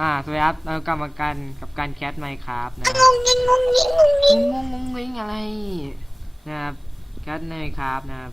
อ่าสวัสดีครับเรากลับมากันกับการแคสไมค์ครับนะงงงิงงงงิงงงงิงงงงงงงอะไรนะครับแคสในครับนะครับ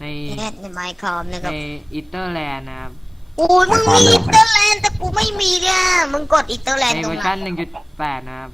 ในแน่ในไมค์คอมนะคในรับอิตเตอร์แลนด์นะครับโอ้ยมึงมีอินเตอร์แลนด์แต่กูไม่มีเนี่ยมึงกดอินเตอร์แลนในด์ตรเวงอร์ไหชันนหนึ่งจุดแปดนะครับ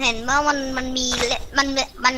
เห็นว่ามันมันมีเล่นมันมัน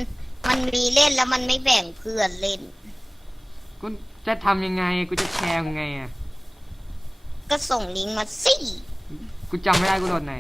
มันมีเล่นแล้วมันไม่แบ่งเพื่อนเล่นกูจะทำยังไงกูจะแชร์ยังไงอะ ก็ส่งลิงก์มาสิกูจำไม่ได้กูโดนไหน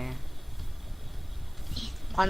คน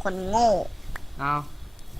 คนโง่เอา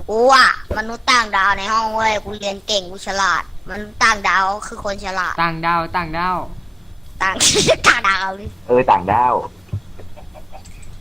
กูอะมนุษย์ต่างดาวในห้องเว้ยกูเรียนเก่งกูฉลาด มนุษย์ต่างดาวคือคนฉลาด ต่างดาวต่างดาวต่าง ต่างดาวเลยเออต่างด้าว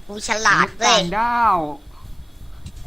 กูฉลาดเว้ต่ายงดาว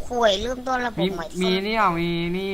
ข่วยเริ่มต้นระบบมีใหม่มีนี่เหรอมีนี่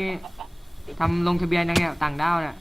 ทำลงทะเบียนยังเนี่ยต่างดาวเนี่ย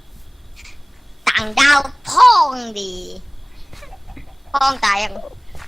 ต่างดาวพ่อ งดีพ่องตายยัง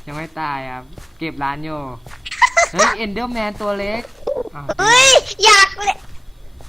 ยังไม่ตายอะเก็บร้านอยู่ เฮ้ยเอนเดอร์แมนตัวเล็กอ้าวเฮ้ย อยากเลย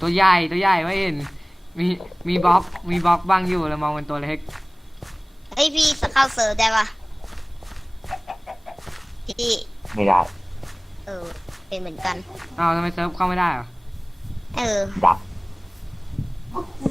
ตัวใหญ่ตัวใหญ่ไม่เห็น มีมีบล็อกมีบล็อกบ้างอยู่แล้วมองเป็นตัวเล็ก เฮ้ยพี่เข้าเซิร์ฟได้ปะพี่ไม่ได้เออเป็นเหมือนกัน อ้าวทำไมเซิร์ฟเข้าไม่ได้เหรอเออดับ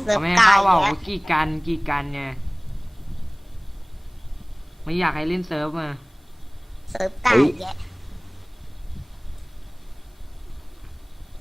เซิร์ฟเขาไม่ให้กายเข้าเปล่าแล้วกี่กันกี่กันไง ไม่อยากให้เล่นเซิร์ฟมา เซิร์ฟกายแยะ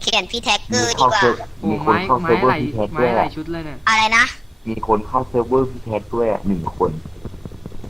เขียนพี่แท็กเกอมีร์ดีเข้ากว่าเซิร์ฟโอ้มีคนไม้เข้าไม้เซิร์ฟเวอไหลร์พี่แท็กไม้ด้วยไหลอะชุดเลยเนี่ยอะไรนะ มีคนเข้าเซิร์ฟเวอร์พี่แท็กด้วยอะหนึ่งคน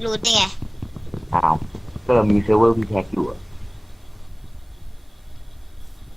รู้ได้ไง อ้าวก็มีเซิร์ฟเวอร์พี่แท็กอยู่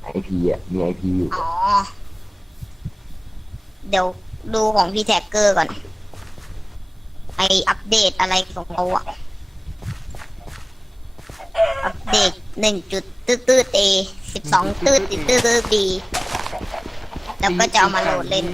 ไอพีอะมีไอพีอยู่ อ๋อ เดี๋ยวดูของพี่แท็กเกอร์ก่อน ไออัปเดตอะไรของเขาอะอัป เดตหนึ่งจุดตืดตืดเอสิบสองตืดตืดตืดดีแล้วก็จะเอามาโหลดเล่น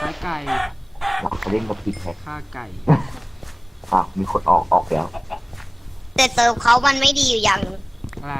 ขายไก่เราเขาเล่นกับพี่แท็กฆ่าไก่อ้าวมีคนออกออกแล้ว แต่เซิร์ฟเขามันไม่ดีอยู่อย่างหนึ่งอะไร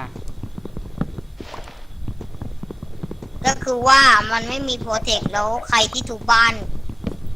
ก็คือว่ามันไม่มีโปรเทคแล้วใครที่ถูกบ้าน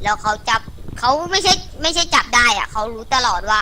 แล้วเขาจับเขาไม่ใช่ไม่ใช่จับได้อะเขารู้ตลอดว่า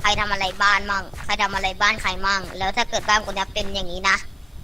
ใครทำอะไรบ้านมั่งใครทำอะไรบ้านใครมั่ง แล้วถ้าเกิดบ้านคนนี้เป็นอย่างนี้นะ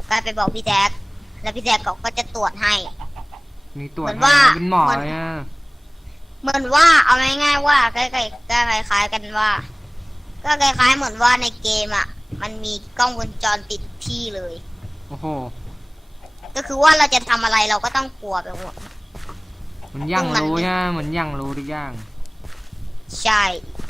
ก็ไปบอกพี่แท็กแล้วพี่แท็กก็จะตรวจให้มีตรวจเหมือนให้ว่าเป็นหมอเหมือนเลยอะเหมือนว่าเอาง่ายๆว่าใกล้ๆก็คล้ายๆกันว่า ก็คล้ายๆเหมือนว่าในเกมอะ มันมีกล้องวงจรปิดที่เลยโอ้โหก็คือว่าเราจะทำอะไรเราก็ต้องกลัวไปหมดมันยังมันรู้นะเหมือนยังรู้ทุกอย่าง ใช่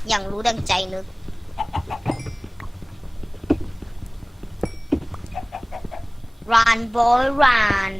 อย่างรู้ดังใจนึก run boy run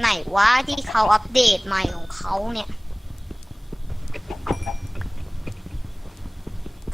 ไหนวะที่เขาอัปเดตใหม่ของเขาเนี่ย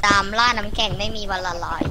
ตามล่าน้ำแข็งไม่มีวันละลาย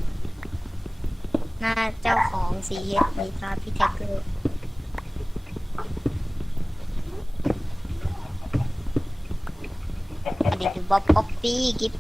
หน้าเจ้าของซีเอสมีครับพี่แท็กเกอร์ อดีตบ๊อบป๊อปปี้กิฟ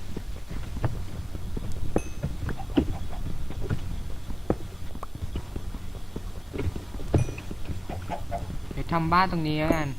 เดี๋ยวทำบ้านตรงนี้แล้วกัน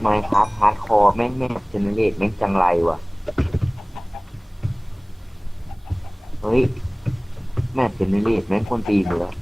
ไมค์ครับฮาร์ดคอร์แม่งแม่งเจเนเรตแม่งจังไรว่ะเฮ้ย แม่งเจเนเรตแม่งคนตีนเลย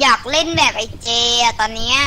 อยากเล่นแบบไอเจอะตอนเนี้ย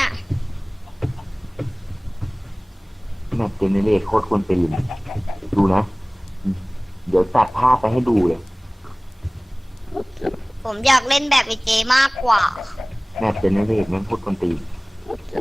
แม่งเจเนเรตโคตรคนตีนดูนะ เดี๋ยวตัดภาพไปให้ดูเลยผมอยากเล่นแบบไอเจมากกว่า แม่งเจเนเรตแม่งโคตรคนตีน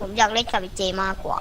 ผมอยากเล่นกับไอเจมากกว่า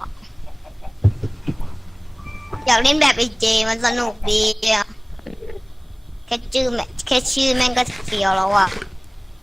อยากเล่นแบบไอเจมันสนุกดีอะแค่ชื่อแม่แค่ชื่อแม่งก็เฟียวแล้วอะ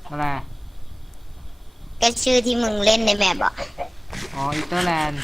อะไรแค่ชื่อที่มึงเล่นในแมปอะอ๋ออิตเตอร์แลนด์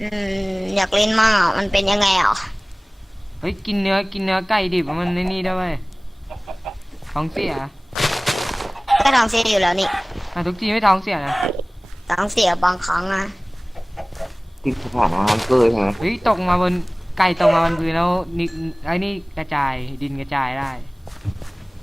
อืม อยากเล่นมากอะมันเป็นยังไงอะเฮ้ยกินเนื้อกินเนื้อไก่ดิบมันในนี่ด้วยเวยท้องเสียก็ท้องเสียอยู่แล้วนี่อะทุกทีไม่ท้องเสียนะท้องเสียบางครั้งอะที่สถานะฮันเกอร์ใช่ไหมเฮ้ยตกมาบนไก่ตกมาบนพื้นแล้วนี่ไอ้นี่กระจายดินกระจายได้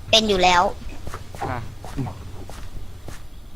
เป็นอยู่แล้วอะ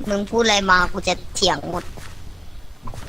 มึงพูดอะไรมากูจะเถียงหมด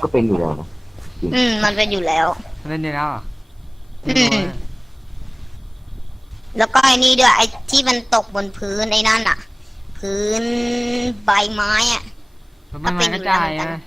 ก็เป็นอยู่แล้วนะ อืม มันเป็นอยู่แล้ว เล่นได้แล้วเหรออืม แล้วก็ไอ้นี่ด้วยไอ้ที่มันตกบนพื้นไอ้นั่นอะพื้นใบไม้อะมันเป็นไม้กระจายนะ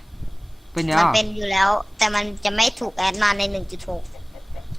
เป็นเดี๋ยวมันเหรอเป็นอยู่แล้ว แต่มันจะไม่ถูกแอดมาในหนึ่งจุดหก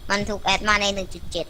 มันถูกแอดมาในหนึ่งจุดเจ็ด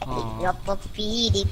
อ๋อดิบป๊อปปี้ดิบ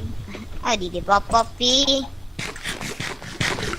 ไอ้ดิดิบป๊อปป๊อปปี้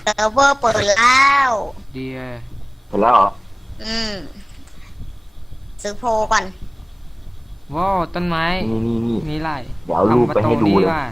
เซิร์ฟเวอร์เปิดแล้วดีเออเห็นแล้วเหรอ อืมซื้อโพลก่อน ว้าวต้นไม้นี่นี่นี่มีไรเดี๋ยวเอารูปไปให้ดูเลยว่า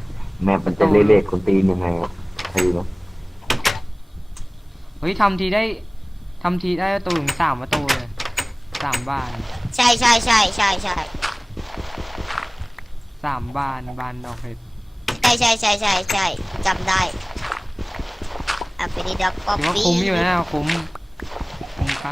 แม่มันจะเละๆคนตีนยังไงอะให้ดูนะเฮ้ยทำทีได้ทำทีได้ประตูถึงสามประตูเลยสามบาน ใช่ใช่ใช่ใช่ใช่สามบานบานดอกเห็ดใช่ใช่ใช่ใช่ใช่จำได้อะไปดิดับป๊อปถือว่าปี้คุ้มอยู่นะคุ้มคุ้มค่า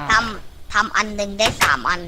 ทำทำอันหนึ่งได้สามอัน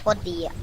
โคตรดีอะ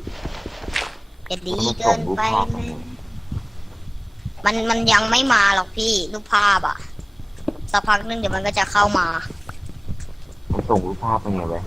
จะดีมันเกิส่งนรูปไปภาพไหมมันมันยังไม่มาหรอกพี่รูปภาพอะสักพักหนึงเดี๋ยวมันก็จะเข้ามา มันส่งรูปภาพเป็นไงไว้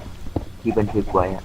ที่บันทึกไว้อะ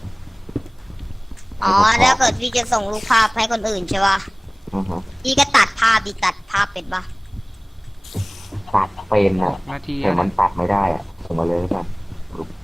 อ๋อถ้าเกิดพี่จะส่งรูปภาพให้คนอื่นใช่ป่ะอือฮะพี่ก็ตัดภาพดีตัดภาพเป็นป่ะตัดเป็นอะนาทีแต่อะมันตัดไม่ได้อะส่งมาเลยแล้วกัน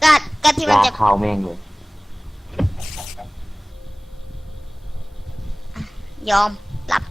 ก็ ก็ที่มันลากจะเข้าแม่งเลยยอมรับ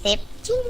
เซฟจิ้ง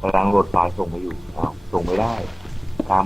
กำลังโหลดไฟล์ส่งมาอยู่อ้าวส่งไม่ได้ตาม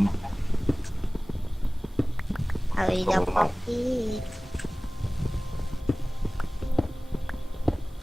เอ้ยเดี๋ยวป๊อปปี้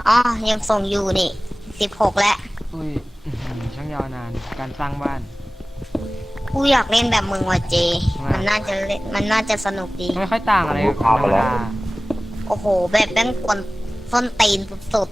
อ๋อยังส่งอยู่นี่ สิบหกแล้ว อุ้ยอื้อหือช่างยาวนาน การสร้างบ้าน กูอยากเล่นแบบมึงว่ะเจ ทำไม มันน่าจะเล่นมันน่าจะสนุกดี ไม่ค่อยต่างอะไรกับธรรมดาโอ้โห แบบแม่งกวนส้นตีนสุด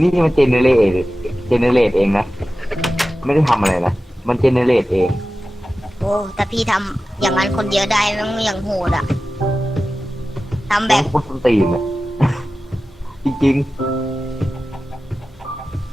นี่มันเจเนเรตเจเนเรตเองนะ ไม่ได้ทำอะไรนะ มันเจเนเรตเอง ๆ โอ้แต่พี่ทำอย่างนั้นคนเดียวได้แม่งอย่างโหดอะทำแบแบบบ โคตรส้นตีนอะจริงๆ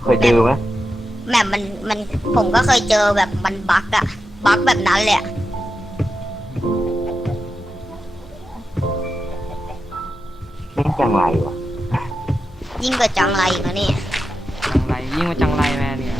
เคยเจอไหมแบบมันมันผมก็เคยเจอแบบมันบั๊กอะบั๊กแบบนั้นเลยอะแม่งจังไรวะยิ่งกว่าจังไรอีกนะเนี่ยจังไรยิ่งกว่าจังไรแม่เนี่ย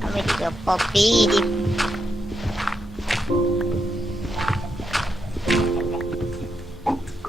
ทำไมเดี๋ยวป๊อปปี้ดิ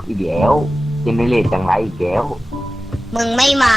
อีกแล้วเจเนเรตจังไรอีกแล้ว มึงไม่มา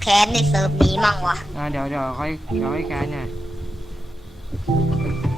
แคสในเซิร์ฟนี้มั่งวะอ่าเดี๋ยวเดี๋ยวค่อยเดี๋ยวค่อยแก้เนี่ย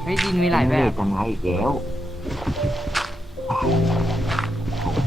เฮ้ยดินมีหลายเจแบเนเรบตจังไรอีกแล้ว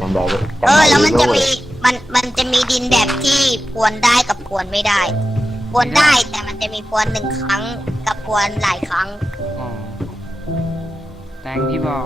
จังไรเลยจังเอไรอแล้วมันจะเลยมีมันมันจะมีดินแบบที่พรวนได้กับพรวนไม่ได้พรวนได้แต่มันจะมีพรวนหนึ่งครั้งกับพรวนหลายครั้ง อ๋อแตงที่บอก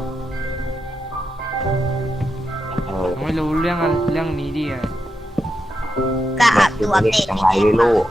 เออผมไม่รู้เรื่องอันเรื่องนี้ดีเลย ก็แบอับพเจตัวเนอัปเรเดตตจังไรเลยโลก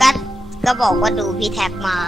ก็ก็บอกว่าดูพี่แท็บมา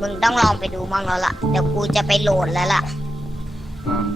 มึงต้องลองไปดูมั่งแล้วล่ะ เดี๋ยวกูจะไปโหลดแล้วล่ะ อ่า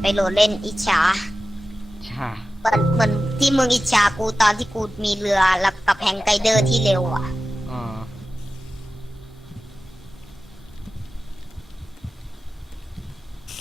ไปโหลดเล่นอิจฉาใช่เหมือนเหมือนที่มึงอิจฉากูตอนที่กูมีเรือแล้วกับแฮงไกเดอร์ที่เร็วอะอ๋อ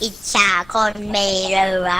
อิจฉาคนเมเรือ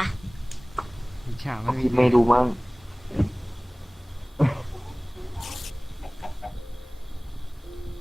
ฉากไม่มีคิดไม่ดูมั่ง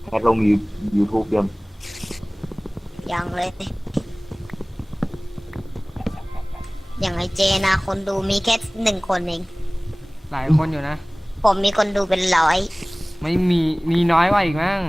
แคทลงยูทูบยังยังเลย อย่างไอเจนะ คนดูมีแค่หนึ่งคนเอง หลายคนอยู่นะ ผมมีคนดูเป็นร้อย ไม่มีมีน้อยกว่าอีกมั้ง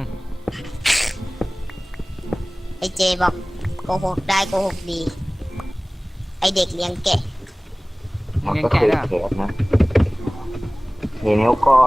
ไอเจบอกโกหกได้โกหกดี ไอเด็กเลี้ยงแกะ มันยังก็แกะเคยด้วยแคสนะเทเนลก็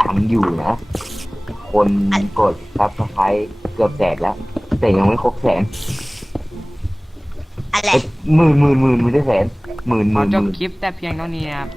ดังอยู่นะ คนกดซับสไครต์เกือบแสนแล้ว แต่ยังไม่ครบแสนอะไรเอ้ยหมื่นหมื่นหมื่นไม่ได้แสนหมื่นหขอมื่นจหบมื่น คลิปแต่เพียงเท่านี้นะครับ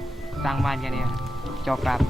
สร้างบ้านกันเนี่ยจบครับ